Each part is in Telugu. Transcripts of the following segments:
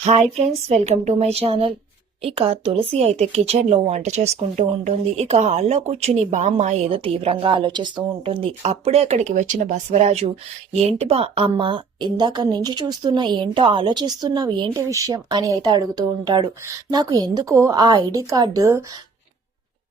Hi friends welcome to my channel ఇక తులసి అయితే కిచెన్లో వంట చేసుకుంటూ ఉంటుంది. ఇక హాల్లో కూర్చుని బామ్మ ఏదో తీవ్రంగా ఆలోచిస్తూ ఉంటుంది. అప్పుడే అక్కడికి వచ్చిన బసవరాజు ఏంటి బా అమ్మ ఇందాక నుంచి చూస్తున్నా ఏంటో ఆలోచిస్తున్నావు? ఏంటి విషయం? అని అయితే అడుగుతూ ఉంటాడు. నాకు ఎందుకో ఆ ఐడి కార్డు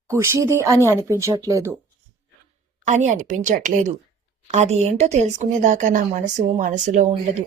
ఖుషిది అని అనిపించట్లేదు. అని అనిపించట్లేదు. అది ఏంటో తెలుసుకునేదాకా నా మనసు మనసులో ఉండదు.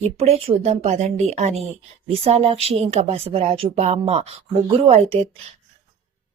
ఇప్పుడే చూద్దాం పదండి అని విశాలాక్షి ఇంకా బసవరాజు బామ్మ ముగ్గురు అయితే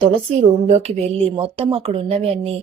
తులసి రూమ్లోకి వెళ్ళి మొత్తం అక్కడ ఉన్నవి అన్నీ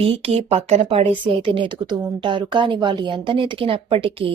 పీకి పక్కన పడేసి అయితే నెతుకుతూ ఉంటారు. కానీ వాళ్ళు ఎంత నెతికినప్పటికీ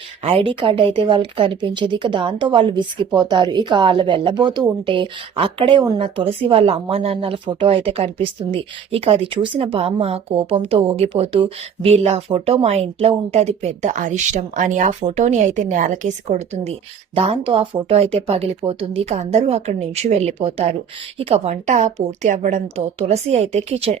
ఐడి కార్డ్ అయితే వాళ్ళకి కనిపించదు. ఇక దాంతో వాళ్ళు విసిగిపోతారు. ఇక వాళ్ళు వెళ్ళబోతూ ఉంటే అక్కడే ఉన్న తులసి వాళ్ళ అమ్మ నాన్నల ఫోటో అయితే కనిపిస్తుంది. ఇక అది చూసిన బామ్మ కోపంతో ఊగిపోతూ వీళ్ళ ఫోటో మా ఇంట్లో ఉంటే అది పెద్ద అరిష్టం అని ఆ ఫోటోని అయితే నేలకేసి కొడుతుంది. దాంతో ఆ ఫోటో అయితే పగిలిపోతుంది. ఇక అందరూ అక్కడి నుంచి వెళ్ళిపోతారు. ఇక వంట పూర్తి అవ్వడంతో తులసి అయితే కిచెన్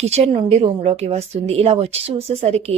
కిచెన్ నుండి రూమ్ రూమ్లోకి వస్తుంది. ఇలా వచ్చి చూసేసరికి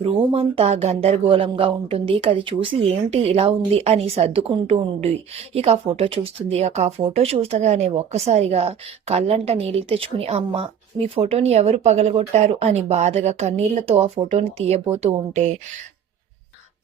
రూమ్ అంతా గందరగోళంగా ఉంటుంది. ఇక అది చూసి ఏంటి ఇలా ఉంది అని సర్దుకుంటూ ఉండి ఇక ఆ ఫోటో చూస్తుంది. ఇక ఆ ఫోటో చూస్తగానే ఒక్కసారిగా కళ్ళంట నీళ్ళు తెచ్చుకుని అమ్మ మీ ఫోటోని ఎవరు పగలగొట్టారు? అని బాధగా కన్నీళ్ళతో ఆ ఫోటోని తీయబోతూ ఉంటే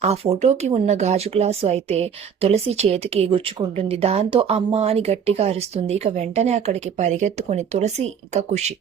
ఆ ఫోటోకి ఉన్న గాజు గ్లాసు అయితే తులసి చేతికి గుచ్చుకుంటుంది. దాంతో అమ్మ అని గట్టిగా అరుస్తుంది. ఇక వెంటనే అక్కడికి పరిగెత్తుకుని తులసి ఇంకా ఖుషి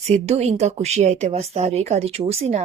సిద్ధు ఇంకా ఖుషి అయితే వస్తారు. ఇక అది చూసిన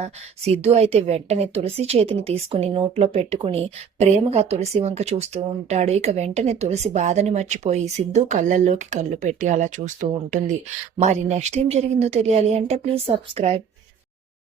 సిద్ధు అయితే వెంటనే తులసి చేతిని తీసుకుని నోట్లో పెట్టుకుని ప్రేమగా తులసి వంక చూస్తూ ఉంటాడు. ఇక వెంటనే తులసి బాధని మర్చిపోయి సిద్ధు కళ్ళల్లోకి కళ్ళు పెట్టి అలా చూస్తూ ఉంటుంది. మరి నెక్స్ట్ ఏం జరిగిందో తెలియాలి అంటే ప్లీజ్ సబ్స్క్రైబ్.